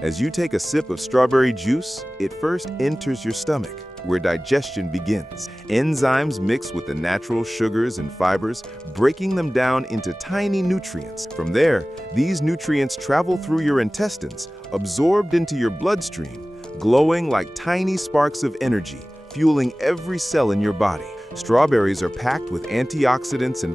As you take a sip of strawberry juice, it first enters your stomach, where digestion begins. Enzymes mix with the natural sugars and fibers, breaking them down into tiny nutrients. From there, these nutrients travel through your intestines, absorbed into your bloodstream, glowing like tiny sparks of energy, fueling every cell in your body. Strawberries are packed with antioxidants and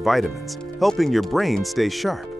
vitamins, helping your brain stay sharp.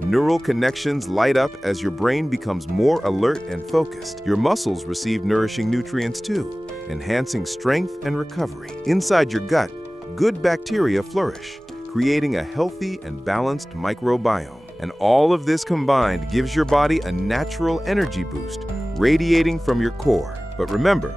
Neural connections light up as your brain becomes more alert and focused. Your muscles receive nourishing nutrients too, enhancing strength and recovery. Inside your gut, good bacteria flourish, creating a healthy and balanced microbiome. And all of this combined gives your body a natural energy boost, radiating from your core. But remember,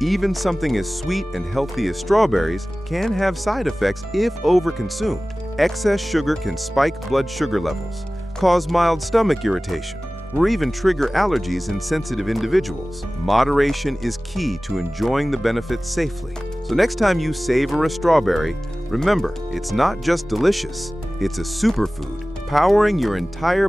even something as sweet and healthy as strawberries can have side effects if overconsumed. Excess sugar can spike blood sugar levels, cause mild stomach irritation, or even trigger allergies in sensitive individuals. Moderation is key to enjoying the benefits safely. So next time you savor a strawberry, remember, it's not just delicious, it's a superfood, powering your entire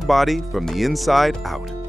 body from the inside out.